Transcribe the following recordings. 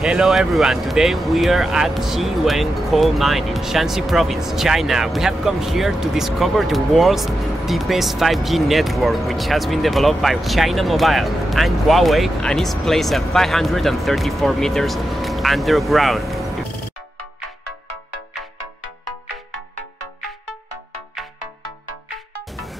Hello everyone, today we are at Xiwen coal mine in Shanxi province, China. We have come here to discover the world's deepest 5G network which has been developed by China Mobile and Huawei and is placed at 534 meters underground.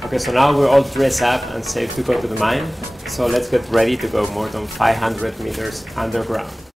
Okay, so now we're all dressed up and safe to go to the mine. So let's get ready to go more than 500 meters underground.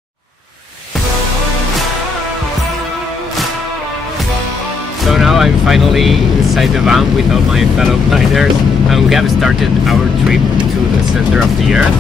I'm finally inside the van with all my fellow miners and we have started our trip to the center of the earth.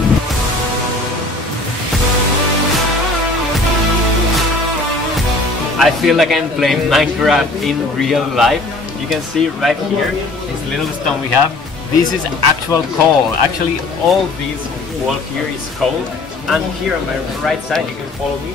I feel like I'm playing Minecraft in real life. You can see right here, this little stone we have. This is actual coal. Actually, all this wall here is coal. And here on my right side, you can follow me,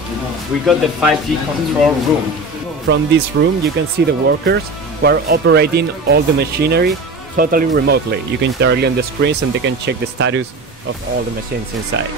we got the 5G control room. From this room you can see the workers who are operating all the machinery totally remotely. You can directly on the screens and they can check the status of all the machines inside.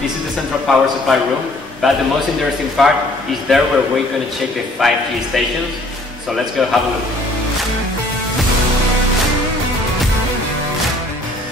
This is the central power supply room, but the most interesting part is there where we're going to check the 5G stations. So let's go have a look.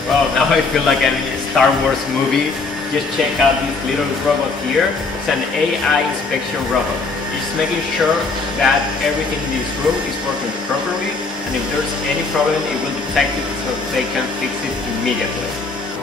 Well, now I feel like I'm in a Star Wars movie just check out this little robot here. It's an AI inspection robot. It's making sure that everything in this room is working properly and if there's any problem it will detect it so they can fix it immediately.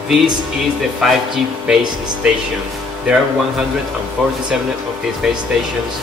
This is the 5G base station. There are 147 of these base stations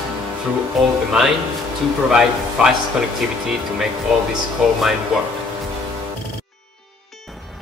through all the mine to provide fast connectivity to make all this coal mine work.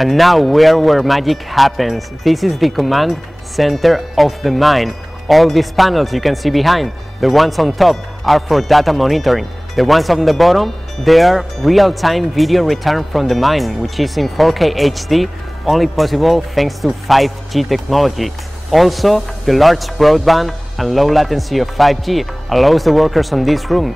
And now we're where magic happens. This is the command center of the mine. All these panels you can see behind, the ones on top are for data monitoring. The ones on the bottom, they are real-time video return from the mine, which is in 4K HD, only possible thanks to 5G technology. Also, the large broadband and low latency of 5G allows the workers on this room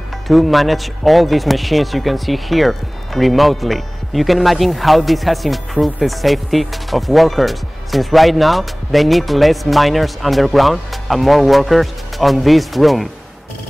to manage all these machines you can see here remotely. You can imagine how this has improved the safety of workers, since right now they need less miners underground and more workers on this room.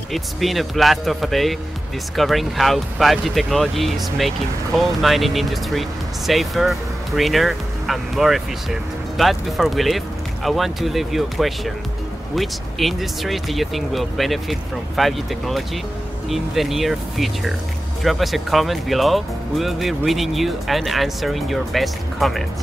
It's been a blast of a day discovering how 5G technology is making coal mining industry safer, greener and more efficient. But before we leave, I want to leave you a question. Which industries do you think will benefit from 5G technology in the near future? Drop us a comment below. We will be reading you and answering your best comments.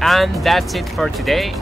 And that's it for today.